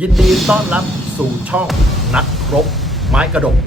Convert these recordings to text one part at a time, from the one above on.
ยินดีต้อนรับสู่ช่องนักรบไม้กระดก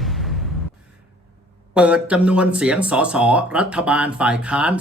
เปิดจำนวนเสียงสสรัฐบาลฝ่ายค้าน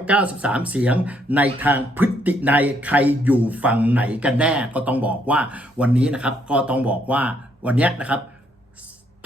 493 เสียง ในทางพฤติในใครอยู่ฝั่งไหนกันแน่ ก็ต้องบอกว่าวันนี้นะครับก็ต้องบอกว่าวันนี้นะครับ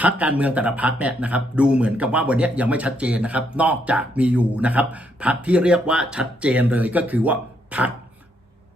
พักการเมืองแต่ละพักเนี่ยนะครับดูเหมือนกับว่าวันนี้ยังไม่ชัดเจนนะครับ นอกจากมีอยู่นะครับพักที่เรียกว่าชัดเจนเลยก็คือว่าพัก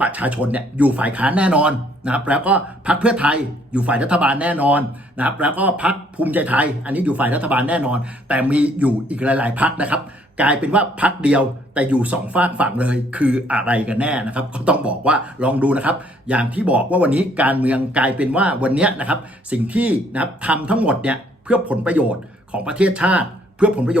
ประชาชนเนี่ยอยู่ฝ่ายค้านแน่นอนนะครับแล้วก็พักเพื่อไทยอยู่ฝ่ายรัฐบาลแน่นอนนะครับแล้วก็พักภูมิใจไทย อันนี้อยู่ฝ่ายรัฐบาลแน่นอน แต่มีอยู่อีกหลาย ๆ พักนะครับ กลายเป็นว่าพักเดียวแต่อยู่สองฝากฝั่งเลยคืออะไรกันแน่นะครับ ก็ต้องบอกว่าลองดูนะครับ อย่างที่บอกว่าวันนี้การเมืองกลายเป็นว่าวันนี้นะครับสิ่งที่นะครับทำทั้งหมดเนี่ยเพื่อผลประโยชน์ของประเทศชาติ เพื่อผลประโย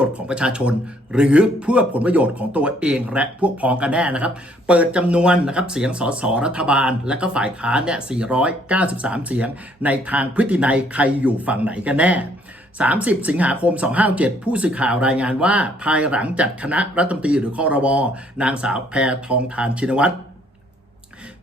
ชน์ของประชาชน หรือเพื่อผลประโยชน์ของตัวเองและพวกพ้องกันแน่นะครับ เปิดจำนวนนะครับเสียงสสรัฐบาล และก็ฝ่ายค้านเนี่ย 493 เสียง ในทางพฤตินัยใครอยู่ฝั่งไหนกันแน่ 30 สิงหาคม 257 ผู้สื่อข่าวรายงานว่า ภายหลังจัดคณะรัฐมนตรีหรือคอรวนางสาวแพทองทานชินวัตร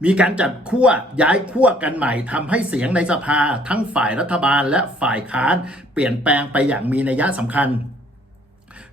มีการจัดขั้วย้ายขั้วกันใหม่ทำให้เสียงในสภา ทั้งฝ่ายรัฐบาลและฝ่ายค้าน เปลี่ยนแปลงไปอย่างมีนัยสำคัญ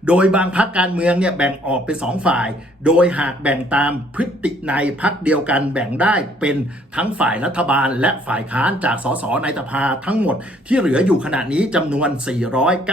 โดยบางพักการเมืองเนี่ยแบ่งออกเป็นสองฝ่าย โดยหากแบ่งตามพฤติในพักเดียวกันแบ่งได้เป็นทั้งฝ่ายรัฐบาล และฝ่ายค้านจากสสในสภาทั้งหมดที่เหลืออยู่ขณะนี้จำนวน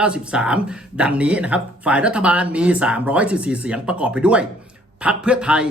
493 ดังนี้นะครับ ฝ่ายรัฐบาลมี344เสียงประกอบไปด้วย พักเพื่อไทย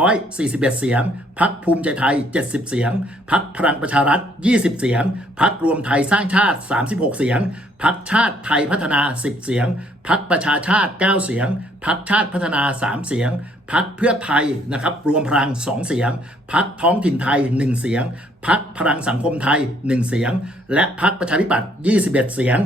141 เสียง พักภูมิใจไทย 70 เสียง พักพลังประชารัฐ 20 เสียง พักรวมไทยสร้างชาติ 36 เสียง พักชาติไทยพัฒนา 10 เสียง พักประชาชาติ 9 เสียง พักชาติพัฒนา 3 เสียง พักเพื่อไทยนะครับ รวมพลัง 2 เสียง พักท้องถิ่นไทย 1 เสียง พักพลังสังคมไทย 1 เสียง และพักประชาธิปัตย์ 21 เสียง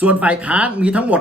ส่วนฝ่ายค้านมีทั้งหมด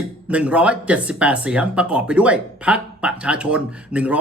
70 178 เสียง ประกอบไปด้วยพักประชาชน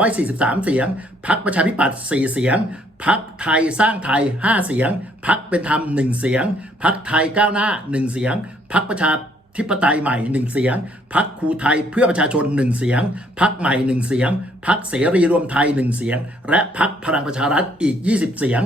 143 เสียงพักประชาธิปัตย์4เสียงพักไทยสร้างไทย 5 เสียงพักเป็นธรรม 1 เสียงพักไทยก้าวหน้า 1 เสียงพักประชาธิปไตยใหม่ 1 เสียงพักครูไทยเพื่อประชาชน 1 เสียงพักใหม่ 1 เสียงพักเสรีรวมไทย 1 เสียง และพักพลังประชารัฐอีก 20 เสียง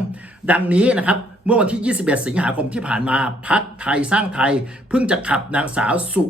ดังนี้นะครับ เมื่อวันที่ 21 สิงหาคมที่ผ่านมาพักไทยสร้างไทย เพิ่งจะขับนางสาวสุ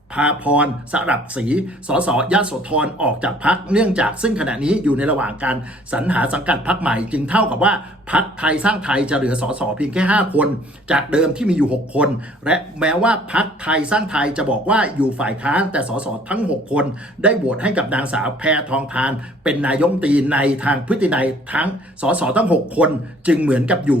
ภาพรสรับศรีสสยโสธรออกจากพักเนื่องจากซึ่งขณะนี้อยู่ในระหว่างการสรรหาสังกัดพักใหม่ จึงเท่ากับว่าพักไทยสร้างไทยจะเหลือสสเพียงแค่ 5 คน จากเดิมที่มีอยู่ 6 คน และแม้ว่าพักไทยสร้างไทยจะบอกว่าอยู่ฝ่ายค้านแต่สสทั้ง 6 คน ได้โหวตให้กับนางสาวแพทองทาน เป็นนายมตีในทางพฤตินัยทั้งสสทั้ง 6 คน จึงเหมือนกับอยู่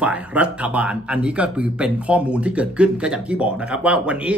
ฝ่ายรัฐบาล อันนี้ก็คือเป็นข้อมูลที่เกิดขึ้นก็อย่างที่บอกนะครับว่าวันนี้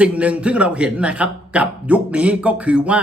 สิ่งหนึ่งที่เราเห็นนะครับกับยุคนี้ก็คือว่า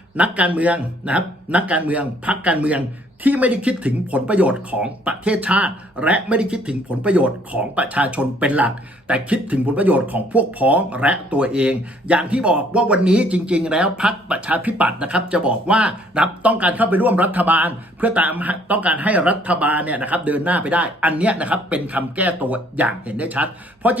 นักการเมืองนะครับนักการเมืองพักการเมือง ที่ไม่ได้คิดถึงผลประโยชน์ของประเทศชาติ และไม่ได้คิดถึงผลประโยชน์ของประชาชนเป็นหลัก แต่คิดถึงผลประโยชน์ของพวกพ้องและตัวเอง อย่างที่บอกว่าวันนี้จริง ๆ แล้วพักประชาธิปัตย์นะครับ จะบอกว่านับต้องการเข้าไปร่วมรัฐบาล เพื่อตามต้องการให้รัฐบาลเนี่ยนะครับเดินหน้าไปได้ อันเนี้ยนะครับเป็นคำแก้ตัวอย่างเห็นได้ชัด เพราะจ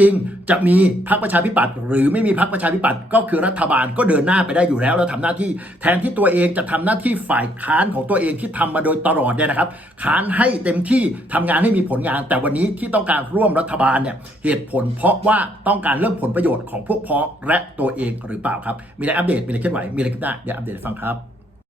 ริง ๆ จะมีพรรคประชาธิปัตย์หรือไม่มีพรรคประชาธิปัตย์ก็คือรัฐบาลก็เดินหน้าไปได้อยู่แล้วแล้วทำหน้าที่ แทนที่ตัวเองจะทำหน้าที่ฝ่ายค้านของตัวเองที่ทำมาโดยตลอดเนี่ยนะครับค้านให้เต็มที่ทำงานให้มีผลงาน แต่วันนี้ที่ต้องการร่วมรัฐบาลเนี่ยเหตุผลเพราะว่าต้องการเรื่องผลประโยชน์ของพวกพ้องและตัวเองหรือเปล่าครับ มีอะไรอัปเดตมีอะไรเคลื่อนไหวมีอะไรกินได้เดี๋ยวอัปเดตฟังครับ